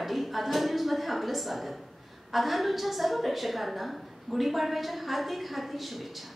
पाटील आधार न्यूजमध्ये आपलं स्वागत. आधार न्यूजच्या सर्व प्रेक्षकांना गुढीपाडव्याच्या हार्दिक हार्दिक शुभेच्छा.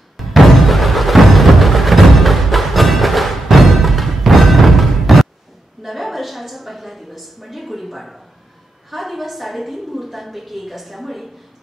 नव्या वर्षाचा पहिला दिवस म्हणजे गुढीपाडवा. हा दिवस साडेतीन मुहूर्तांपैकी एक असल्यामुळे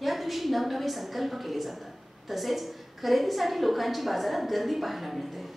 या दिवशी नवनवे संकल्प केले जातात. तसेच खरेदीसाठी लोकांची बाजारात गर्दी पाहायला मिळते.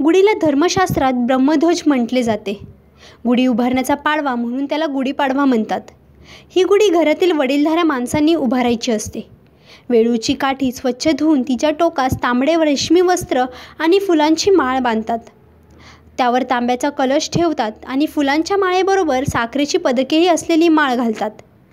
गुढीला धर्मशास्त्रात ब्रह्मध्वज म्हटले जाते. गुढी उभारण्याचा पाडवा म्हणून त्याला गुढीपाडवा म्हणतात. ही गुढी घरातील वडीलधाऱ्या माणसांनी उभारायची असते. वेळूची काठी स्वच्छ धुवून तिच्या टोकास तांबडे रेशमी वस्त्र आणि फुलांची माळ बांधतात. त्यावर तांब्याचा कलश ठेवतात आणि फुलांच्या माळेबरोबर साखरेची पदकेही असलेली माळ घालतात.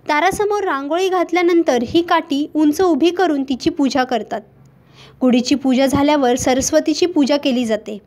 दारासमोर रांगोळी घातल्यानंतर ही काठी उंच उभी करून तिची पूजा करतात. गुढीची पूजा झाल्यावर सरस्वतीची पूजा केली जाते.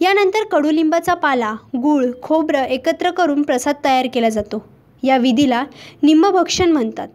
यानंतर कडुलिंबाचा पाला गूळ खोबरं एकत्र करून प्रसाद तयार केला जातो. या विधीला निम्मभक्षण म्हणतात.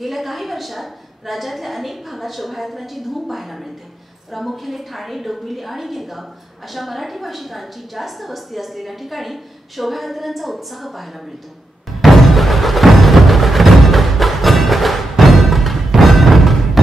गेल्या काही वर्षात राज्यातल्या अनेक भागात शोभायात्रांची धूम पाहायला मिळते. प्रामुख्याने ठाणे डोंबिवली आणि गिरगाव अशा मराठी भाषिकांची जास्त वस्ती असलेल्या ठिकाणी शोभायात्रांचा उत्साह पाहायला मिळतो.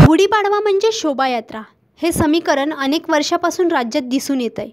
गुढीपाडवा म्हणजे शोभायात्रा. हे समीकरण अनेक वर्षापासून राज्यात दिसून येत आहे.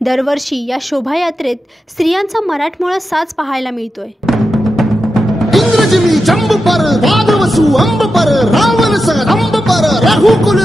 दरवर्षी या शोभायात्रेत स्त्रियांचा मराठमोळा साज पाहायला मिळतोय. इंद्रजिनी पर वादवसु अंब पर रावण सर अंब पर रघुकुल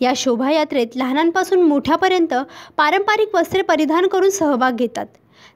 या शोभायात्रेत लहानांपासून मोठ्यापर्यंत पारंपरिक वस्त्रे परिधान करून सहभाग घेतात.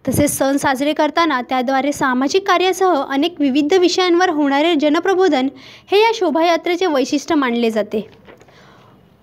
तसेच सण साजरे करताना त्याद्वारे सामाजिक कार्यासह अनेक विविध विषयांवर होणारे जनप्रबोधन हे या शोभायात्रेचे वैशिष्ट्य मानले जाते.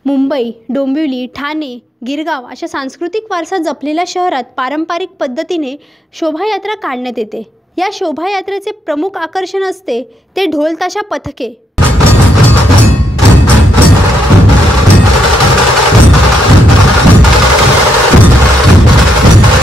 मुंबई डोंबिवली ठाणे गिरगाव अशा सांस्कृतिक वारसा जपलेल्या शहरात पारंपरिक पद्धतीने शोभायात्रा काढण्यात येते. या शोभायात्रेचे प्रमुख आकर्षण असते ते ढोलताशा पथके.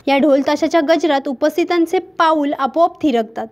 या ढोलताशाच्या गजरात उपस्थितांचे पाऊल आपोआप थिरकतात.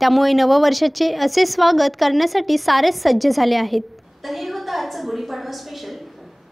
त्यामुळे नववर्षाचे असे स्वागत करण्यासाठी सारेच सज्ज झाले आहेत. तर हे होतं आजचं गुढीपाडवा स्पेशल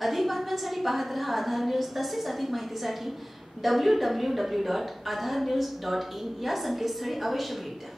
अधिक बातम्यांसाठी पाहत रहा आधार न्यूज. तसेच अधिक माहितीसाठी W W W dot Aadhaar news dot in या संकेतस्थळी अवश्य भेट द्या.